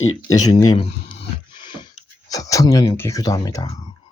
이- 예수님, 서- 성령님께 기도합니다.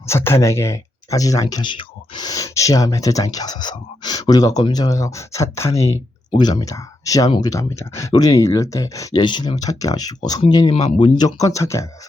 사탄에게 빠지지 않게 하시고 시험에 들지 않게 하소서. 우리가 검정해서 사탄이 오기도 합니다. 시험이 오기도 합니다. 우리는 이럴 때 예수님을 찾게 하시고 성령님만 무조건 찾게 하셔서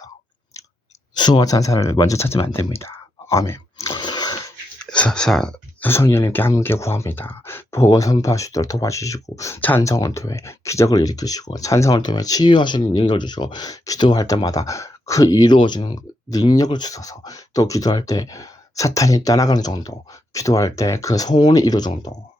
수호와 찬사를 먼저 찾으면 안 됩니다. 아멘. 사, 사, 성령님께 함께 구합니다. 보고 선포하시도록 도와주시고 찬성을 통해 기적을 일으키시고 찬성을 통해 치유하시는 능력을 주시고 기도할 때마다 그 이루어지는 능력을 주셔서 또 기도할 때 사탄이 떠나가는 정도 기도할 때 그 소원이 이루 정도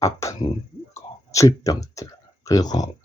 아픈 거, 질병들 그리고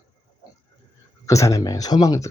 그 사람의 소망들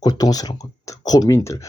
고통스러운 것들 고민들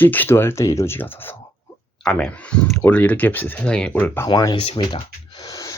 이 기도할 때 이루어지게 하소서 아멘 오늘 이렇게 세상에 오늘 방황했습니다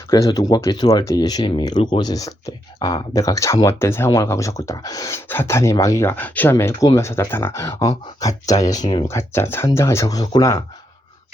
그래서 누구와 기도할 때 예수님이 울고 있었을 때, 아, 내가 잘못된 생활을 가고 있었구나. 사탄이 마귀가 시험에 꿈에서 나타나, 어, 가짜 예수님, 가짜 산자가 있었구나.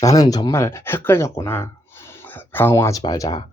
나는 정말 헷갈렸구나. 방황하지 말자.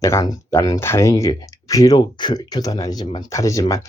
내가, 나는 다행히, 비록 교, 교단 아니지만, 다르지만,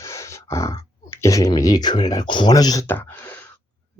아, 예수님이 이 교회를 날 구원해 주셨다.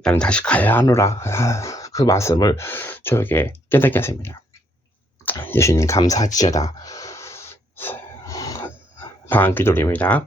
나는 다시 가야 하노라. 아, 그 말씀을 저에게 깨닫게 했습니다. 예수님 감사하지어다. 방언 기도입니다.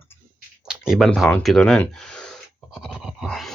이번 방언 기도는 어,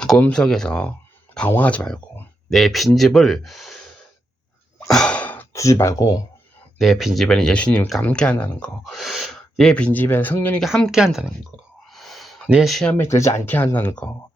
꿈속에서 방황하지 말고 내 빈집을 아, 두지 말고 내 빈집에는 예수님과 함께 한다는 거. 내 빈집에 성령님과 함께 한다는 거. 내 시험에 들지 않게 한다는 거.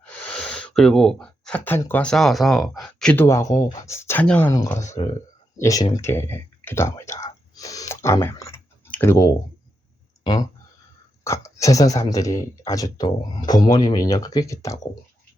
그리고 사탄과 싸워서 기도하고 찬양하는 것을 예수님께 기도합니다. 아멘. 그리고 어? 가- 세상 사람들이 아직도 부모님을 인정하겠다고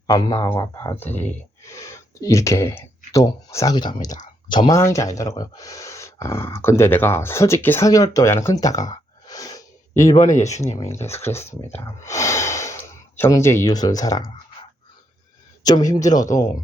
엄마하고 아빠들이 이렇게 또 싸기도 합니다. 저만 하는 게 아니더라고요. 아, 근데 내가 솔직히 4개월 동안 끊다가 이번에 예수님이 그래서 그랬습니다. 형제 이웃을 사랑. 좀 힘들어도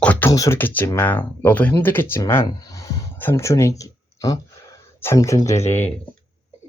고통스럽겠지만 너도 힘들겠지만 삼촌이 어 삼촌들이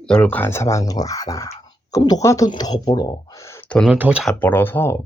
너를 간섭하는 걸 알아. 그럼 너가 돈 더 벌어. 돈을 더 잘 벌어서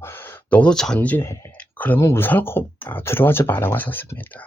너도 전진해. 그러면 무서울 거 없다. 두려워하지 말라고 하셨습니다.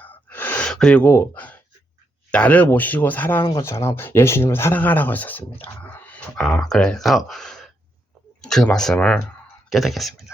그리고 나를 모시고 사랑하는 것처럼 예수님을 사랑하라고 했었습니다. 아, 그래서 그 말씀을 깨닫겠습니다.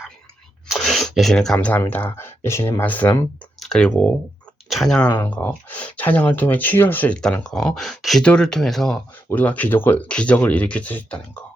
예수님 감사합니다. 예수님 말씀, 그리고 찬양하는 거, 찬양을 통해 치유할 수 있다는 거, 기도를 통해서 우리가 기적을, 기적을 일으킬 수 있다는 거,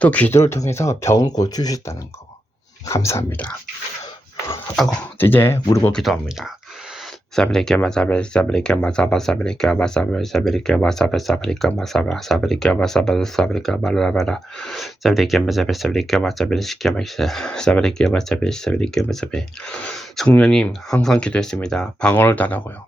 또 기도를 통해서 병을 고칠 수 있다는 거. 감사합니다. 아고, 이제 무릎을 기도합니다. 사브리케 마사베 사브리케 마사바 사브리케 마사베 사브리케 마사베 사브리케 마사바 사브리케 마사바 사브리케 마라바라 사브리케 마사베 사브리케 마사베 시케 마사 사브리케 마사베 사브리케 마사베 성령님 항상 기도했습니다. 방언을 따라고요.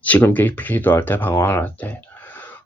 지금 기도할 때 방언을 할때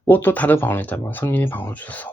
뭐 또 다른 방언이 있다면 성령이 방언을 주셔서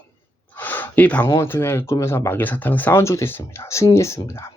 이 방언을 통해 꿈에서 마귀 사탄은 싸운 적도 있습니다. 승리했습니다.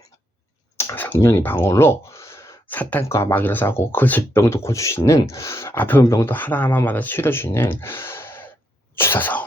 성령이 방언으로 사탄과 마귀를 싸고 그 질병도 고칠 수 있는 아픈 병도 하나하나마다 있는 주소서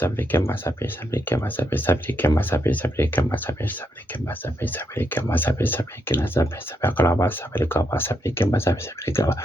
사브리케 마사베 사브리케 마사베 사브리케 마사베 사브리케 마사베 사브리케 마사베 사브리케 마사베 사브리케 마사베 사브리카바 사브리카바 사브리케 마사베 사브리카바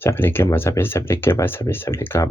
사브리케 마사베 사브리케 마사베 사브리카바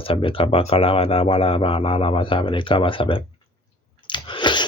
사브리카바 클라바 사브리카바 사브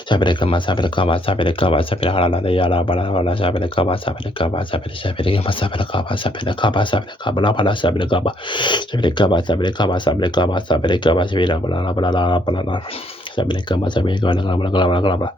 샤베레까마 샤베레까마 샤베레까마 샤베레 하라라레 야라바라라 샤베레까마 샤베레까마 샤베레 샤베레까마 샤베레까마 샤베레까마 샤베레까마 라바라 샤베레까마 샤베레까마 샤베레까마 샤베레까마 샤베레까마 샤베라바라라바라라바라라 샤베레까마 샤베레까마라라라라라라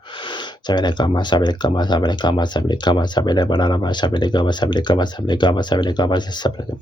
샤베레까마 샤베레까마 샤베레까마 샤베레까마 샤베레바라라바 샤베레까마 샤베레까마 샤베레까마 샤베레까마 샤베레까마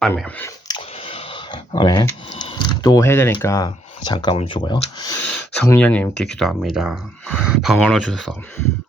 아멘 아멘 또 해야 되니까 잠깐만 죽어요 성령님께 기도합니다. 방언을 주셔서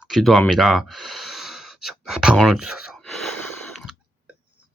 기도합니다. 방언을 주셔서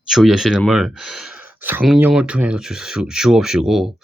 주 예수님을 성령을 통해서 주, 주옵시고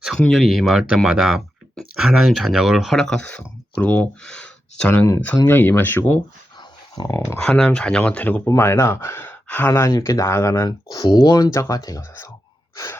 성령이 임할 때마다 하나님 자녀를 허락하소서. 그리고 저는 성령이 임하시고 어, 하나님 자녀가 되는 것뿐만 아니라 하나님께 나아가는 구원자가 되어서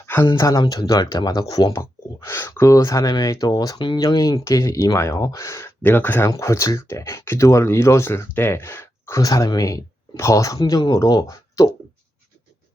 한 사람 전도할 때마다 구원받고 그 사람의 또 성령님께 임하여 내가 그 사람 고칠 때 기도를 이루어질 때 그 사람이 더 성령으로 또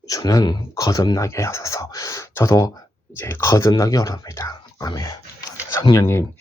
주는 거듭나게 하소서. 저도 이제 거듭나게 원합니다. 아멘. 성령님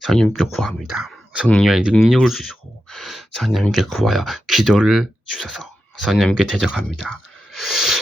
성령님께 구합니다. 성령의 능력을 주시고 성령님께 구하여 기도를 주셔서. 성령님께 대적합니다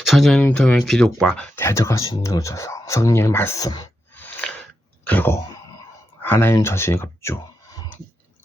성령님 통해 기도과 대적할 수 있는 주셔서 성령의 말씀 그리고 하나님 자신의 겁주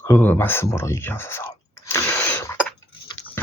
그 말씀으로 얘기하소서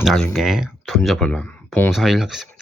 나중에 돈 잡을만 봉사일 하겠습니다.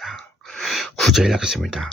구제일 하겠습니다.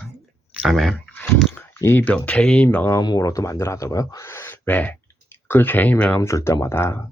아멘. 이 명, 개인 명함으로도 만들어 하더라고요. 왜? 그 개인 명함 줄 때마다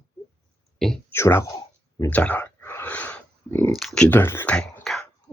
이 주라고 문자를 음, 기도해 줄 테니까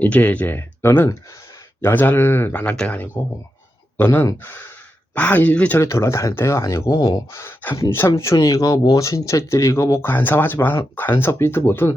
이게 이제 너는 여자를 만날 때가 아니고 너는 막 이리저리 돌아다닐 때가 아니고 삼, 삼촌이고 뭐 친척들이고 뭐 간섭하지 마 간섭이든 뭐든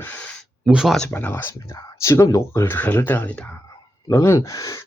무서워하지 말라고 했습니다. 지금 너 그럴, 때가 아니다. 너는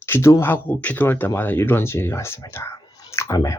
기도하고 기도할 때마다 이루어지리라 했습니다. 아멘.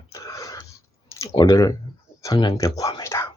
오늘 성령님께 구합니다.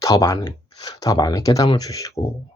더 많은 더 많은 깨달음을 주시고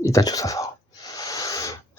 이따 주셔서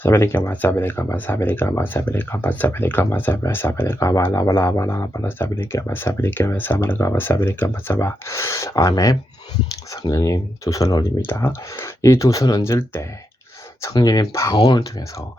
사베리카마 사베리카마 사베리카마 사베리카마 사베리카마 사베리카마 사베리카마 라바라바 라바라 사베리카마 사베리카마 사베리카마 사베리카마 사바 아멘 성령님 두 손을 올립니다 이 두 손을 얹을 때 성령님 방언을 통해서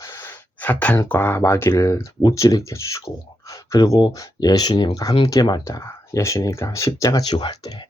사탄과 마귀를 무찌르게 해주시고 그리고 예수님과 함께 말다 예수님과 십자가 지고 할 때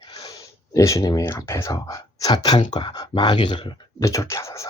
예수님의 앞에서 사탄과 마귀들을 내쫓게 하소서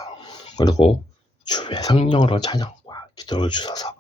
그리고 주의 성령으로 찬양과 기도를 주소서.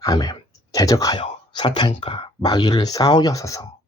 아멘. 대적하여 사탄과 마귀를 싸우게 하소서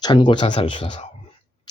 천고 천사를 주소서.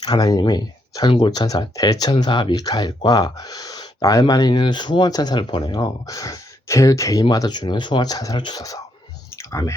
하나님이 천고 천사 대천사 미카엘과 날만 있는 수원 천사를 보내요 개 개인마다 주는 수원 천사를 주소서. 아멘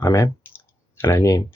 아멘 하나님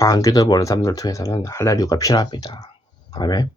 방기도 보는 사람들 통해서는 할렐루가 필요합니다 아멘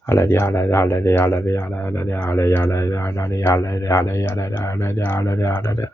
할렐루야 할렐루야 할렐루야 할렐루야 할렐루야 할렐루야 할렐루야 할렐루야 할렐루야 할렐루야 할렐루야 할렐루야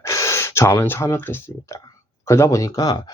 처음엔 처음에 그랬습니다 그러다 보니까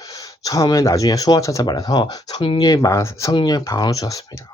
처음에 나중에 수어 찾아말아서 성령의 마, 성령의 방언을 주었습니다.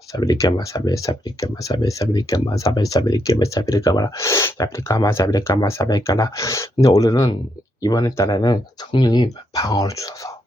사비리케마 사비 사비리케마 사비 사비리케마 사비 사비리케마 사비리케마 사비리카마 사비리카마 사비리카나 근데 오늘은 이번에 달에는 성령이 방언을 주셔서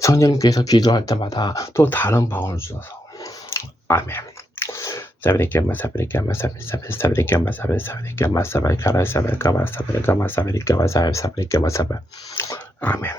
성령님께서 기도할 때마다 또 다른 방언을 주셔서 아멘 사비리케마 사비리케마 사비 사비 사비리케마 사비 사비리케마 사비리카라 사비리카마 사비리카마 사비리케마 사비 사비리케마 사비 아멘. 사베리카바 사베리카바 사베리카바 사베리 사베리카바 사베리카바 사베 Amen.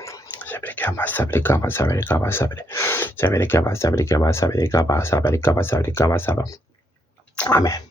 Amen.